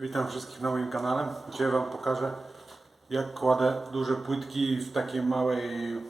Witam wszystkich na moim kanale. Dzisiaj Wam pokażę jak kładę duże płytki w takiej małej,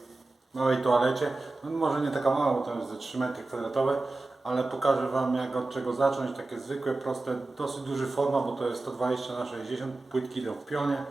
małej toalecie. No, może nie taka mała, bo to jest ze 3 metry kwadratowe, ale pokażę Wam jak od czego zacząć. Takie zwykłe, proste, dosyć duży forma, bo to jest 120 na 60 płytki idą w pionie.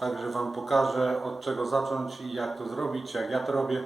Także Wam pokażę od czego zacząć i jak to zrobić, jak ja to robię.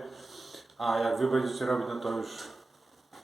A jak Wy będziecie robić, no to już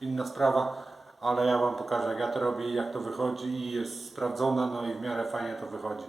inna sprawa, ale ja Wam pokażę jak ja to robię, jak to wychodzi i jest sprawdzone, no i w miarę fajnie to wychodzi.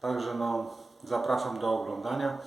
Także no zapraszam do oglądania,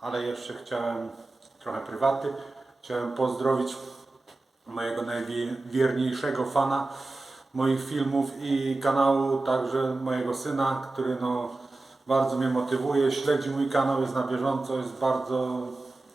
ale jeszcze chciałem trochę prywaty. Chciałem pozdrowić mojego najwierniejszego fana moich filmów i kanału, także mojego syna, który no bardzo mnie motywuje, śledzi mój kanał, jest na bieżąco, jest bardzo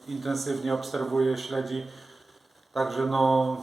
intensywnie obserwuje, śledzi. Także no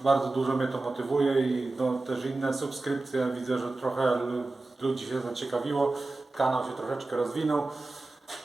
bardzo dużo mnie to motywuje i no, też inne subskrypcje. Widzę, że trochę lu- ludzi się zaciekawiło, kanał się troszeczkę rozwinął.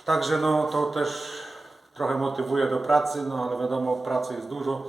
Także no to też trochę motywuje do pracy, no ale wiadomo pracy jest dużo.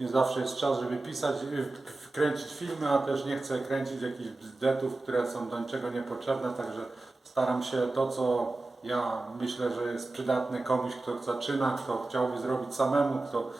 Nie zawsze jest czas, żeby pisać, y, kręcić filmy, a też nie chcę kręcić jakichś bzdetów, które są do niczego niepotrzebne, także staram się to, co ja myślę, że jest przydatne komuś, kto zaczyna, kto chciałby zrobić samemu, kto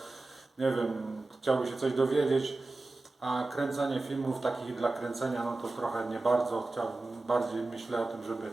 nie wiem, chciałby się coś dowiedzieć, a kręcenie filmów takich dla kręcenia, no to trochę nie bardzo. Chciałbym, bardziej myślę o tym, żeby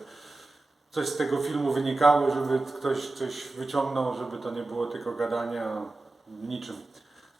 coś z tego filmu wynikało, żeby ktoś coś wyciągnął, żeby to nie było tylko gadanie o niczym.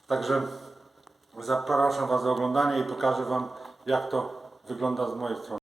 Także zapraszam Was do oglądania i pokażę Wam, jak to wygląda z mojej strony.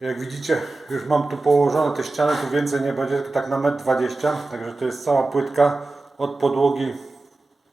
Jak widzicie, już mam tu położone te ściany, tu więcej nie będzie, tak na metr 20, także to jest cała płytka od podłogi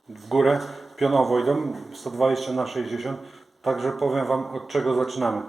w górę, pionowo idą, 120 na 60, także powiem Wam od czego zaczynamy.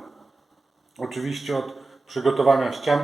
Oczywiście od przygotowania ścian,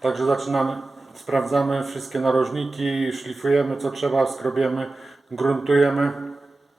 także zaczynamy, sprawdzamy wszystkie narożniki, szlifujemy co trzeba, skrobiemy, gruntujemy,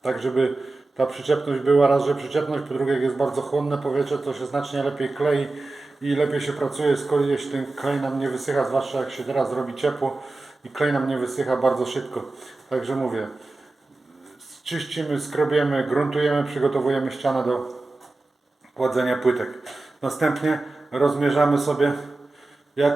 tak żeby ta przyczepność była raz, że przyczepność, po drugie jak jest bardzo chłonne powietrze, to się znacznie lepiej klei i lepiej się pracuje, skoro jeśli ten klej nam nie wysycha, zwłaszcza jak się teraz robi ciepło i klej nam nie wysycha bardzo szybko. Także mówię, czyścimy, skrobiemy, gruntujemy, przygotowujemy ścianę do kładzenia płytek. Następnie rozmierzamy sobie, jak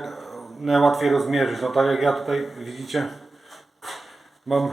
najłatwiej rozmierzyć. No tak jak ja tutaj widzicie, mam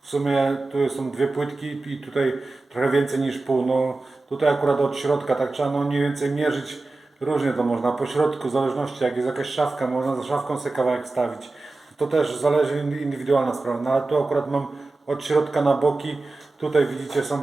w sumie tu są dwie płytki i tutaj trochę więcej niż pół. No tutaj akurat od środka tak trzeba no mniej więcej mierzyć. Różnie to można. Po środku, w zależności jak jest jakaś szafka, można za szafką sobie kawałek wstawić. To też zależy in- indywidualna sprawa. No ale tu akurat mam od środka na boki. Tutaj widzicie są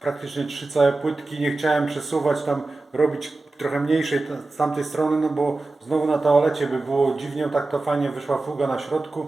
praktycznie trzy całe płytki. Nie chciałem przesuwać tam, robić trochę mniejszej z tamtej strony, no bo znowu na toalecie by było dziwnie, tak to fajnie wyszła fuga na środku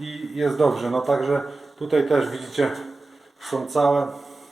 i jest dobrze. No także tutaj też widzicie są całe,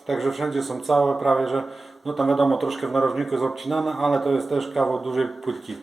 także wszędzie są całe prawie, że no tam wiadomo troszkę w narożniku jest obcinane, ale to jest też kawał dużej płytki.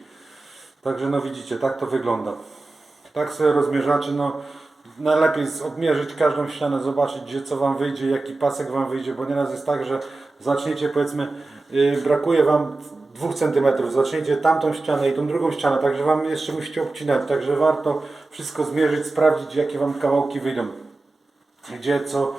Także no widzicie, tak to wygląda. Tak sobie rozmierzacie, no najlepiej odmierzyć każdą ścianę, zobaczyć gdzie co Wam wyjdzie, jaki pasek Wam wyjdzie, bo nieraz jest tak, że zaczniecie powiedzmy, yy, brakuje Wam 2 cm, zaczniecie tamtą ścianę i tą drugą ścianę, także Wam jeszcze musicie obcinać, także warto wszystko zmierzyć, sprawdzić jakie Wam kawałki wyjdą, gdzie co,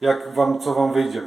jak Wam, co Wam wyjdzie.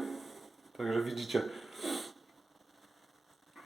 Także widzicie.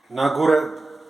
Na górę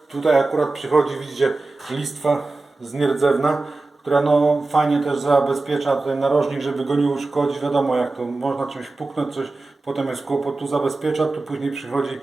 tutaj akurat przychodzi, widzicie, listwa z nierdzewna, która no fajnie też zabezpiecza ten narożnik, żeby go nie uszkodzić. Wiadomo jak to można czymś puknąć, coś, potem jest kłopot, tu zabezpiecza, tu później przychodzi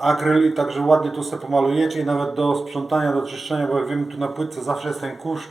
akryl i także ładnie tu sobie pomalujecie i nawet do sprzątania, do czyszczenia, bo jak wiemy tu na płytce zawsze jest ten kurz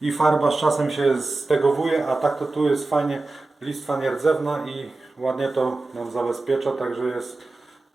i farba z czasem się stegowuje, a tak to tu jest fajnie listwa nierdzewna i ładnie to nam zabezpiecza, także jest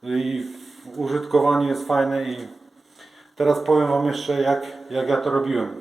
i użytkowanie jest fajne i teraz powiem Wam jeszcze jak, jak ja to robiłem.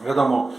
Wiadomo,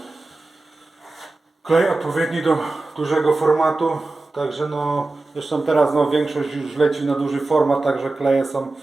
klej odpowiedni do dużego formatu, także no zresztą teraz no większość już leci na duży format, także kleje są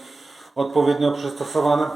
odpowiednio przystosowane.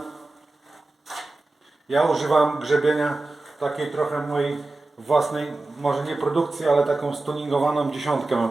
Ja używam grzebienia takiej trochę mojej własnej, może nie produkcji, ale taką stuningowaną dziesiątkę.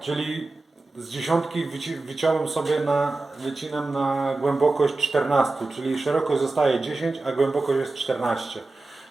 Czyli z dziesiątki wyci- wyciąłem sobie na, wycinam na głębokość 14, czyli szerokość zostaje 10, a głębokość jest 14.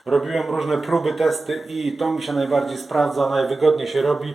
Robiłem różne próby, testy i to mi się najbardziej sprawdza, najwygodniej się robi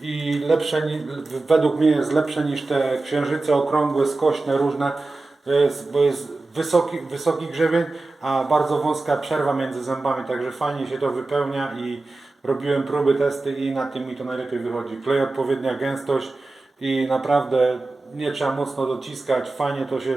i lepsze, według mnie jest lepsze niż te księżyce okrągłe, skośne, różne, jest, bo jest wysoki, wysoki grzebień, a bardzo wąska przerwa między zębami, także fajnie się to wypełnia i robiłem próby, testy i na tym mi to najlepiej wychodzi. Klej odpowiednia gęstość i naprawdę nie trzeba mocno dociskać, fajnie to się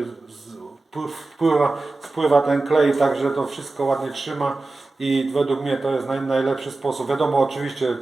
wpływa, spływa ten klej, także to wszystko ładnie trzyma i według mnie to jest naj, najlepszy sposób. Wiadomo, oczywiście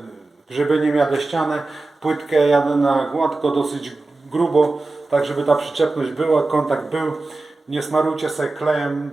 grzebieniem jadę ścianę, płytkę jadę na gładko, dosyć grubo, tak żeby ta przyczepność była, kontakt był. Nie smarujcie sobie klejem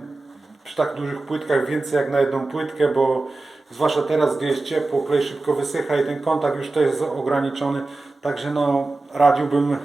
przy tak dużych płytkach więcej jak na jedną płytkę, bo zwłaszcza teraz, gdy jest ciepło, klej szybko wysycha i ten kontakt już to jest ograniczony. Także no, radziłbym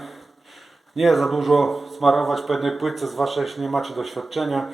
nie za dużo smarować po jednej płytce, zwłaszcza jeśli nie macie doświadczenia.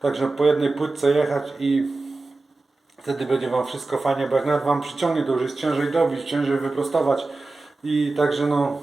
Także po jednej płytce jechać i wtedy będzie Wam wszystko fajnie, bo jak nawet Wam przyciągnie, to już jest ciężej dobić, ciężej wyprostować. I także no,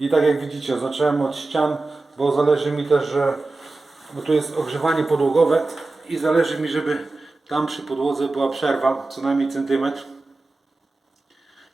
i tak jak widzicie, zacząłem od ścian, bo zależy mi też, że, bo tu jest ogrzewanie podłogowe i zależy mi, żeby tam przy podłodze była przerwa, co najmniej centymetr.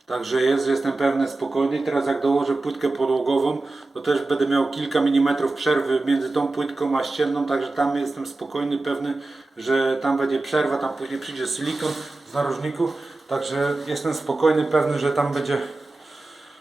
Także jest, jestem pewny spokojny. Teraz jak dołożę płytkę podłogową, to też będę miał kilka milimetrów przerwy między tą płytką a ścienną, także tam jestem spokojny, pewny, że tam będzie przerwa, tam później przyjdzie silikon z narożników. Także jestem spokojny, pewny, że tam będzie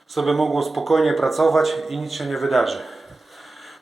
sobie mogło spokojnie pracować i nic się nie wydarzy.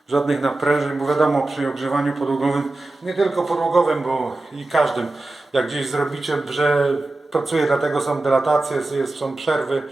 Żadnych naprężeń, bo wiadomo przy ogrzewaniu podłogowym, nie tylko podłogowym, bo i każdym, jak gdzieś zrobicie, że pracuje, dlatego są delatacje, jest, są przerwy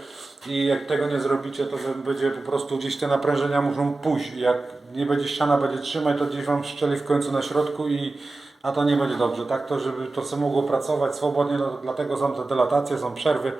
i jak tego nie zrobicie, to będzie po prostu gdzieś te naprężenia muszą pójść. Jak nie będzie ściana, będzie trzymać, to gdzieś Wam szczeli w końcu na środku i a to nie będzie dobrze, tak? To żeby to sobie mogło pracować swobodnie, no, dlatego są te delatacje, są przerwy,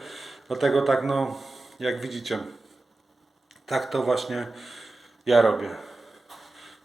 dlatego tak no, jak widzicie, tak to właśnie ja robię.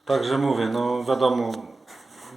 Także mówię, no wiadomo,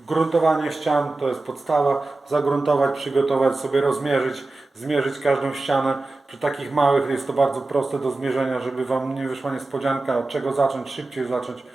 gruntowanie ścian to jest podstawa. Zagruntować, przygotować, sobie rozmierzyć, zmierzyć każdą ścianę. Przy takich małych jest to bardzo proste do zmierzenia, żeby Wam nie wyszła niespodzianka, od czego zacząć, szybciej zacząć.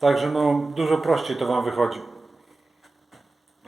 Także no dużo prościej to Wam wychodzi.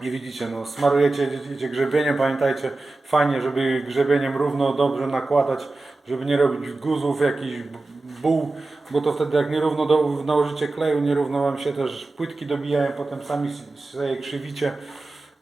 I widzicie, no smarujecie, idziecie grzebieniem, pamiętajcie, fajnie, żeby grzebieniem równo, dobrze nakładać, żeby nie robić guzów, jakichś b- buł, bo to wtedy jak nierówno do, nałożycie kleju, nierówno Wam się też płytki dobijają, potem sami sobie krzywicie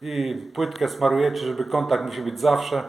i płytkę smarujecie, żeby kontakt musi być zawsze.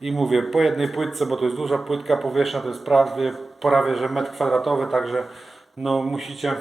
I mówię, po jednej płytce, bo to jest duża płytka powierzchnia, to jest prawie, prawie że metr kwadratowy, także no musicie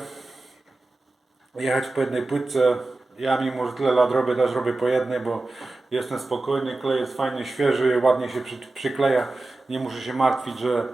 jechać po jednej płytce. Ja mimo, że tyle lat robię, też robię po jednej, bo jestem spokojny, klej jest fajnie świeży, ładnie się przy, przykleja. Nie muszę się martwić, że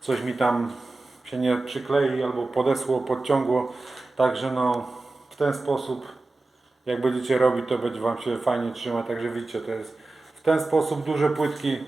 coś mi tam się nie przyklei albo podesło, podciągło. Także no w ten sposób jak będziecie robić, to będzie Wam się fajnie trzymać. Także widzicie, to jest w ten sposób duże płytki,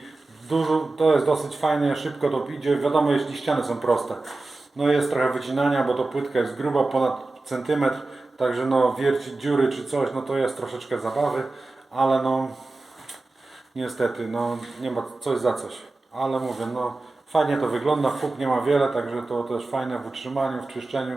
dużo, to jest dosyć fajnie, szybko to idzie. Wiadomo, jeśli ściany są proste. No jest trochę wycinania, bo to płytka jest gruba, ponad centymetr, także no wiercić dziury czy coś, no to jest troszeczkę zabawy, ale no niestety, no nie ma coś za coś. Ale mówię, no fajnie to wygląda, fuk nie ma wiele, także to też fajne w utrzymaniu, w czyszczeniu.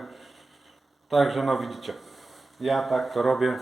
Także no widzicie, ja tak to robię.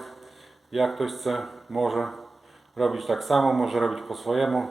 Jak ktoś chce, może robić tak samo, może robić po swojemu.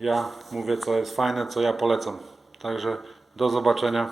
Ja mówię, co jest fajne, co ja polecam. Także do zobaczenia.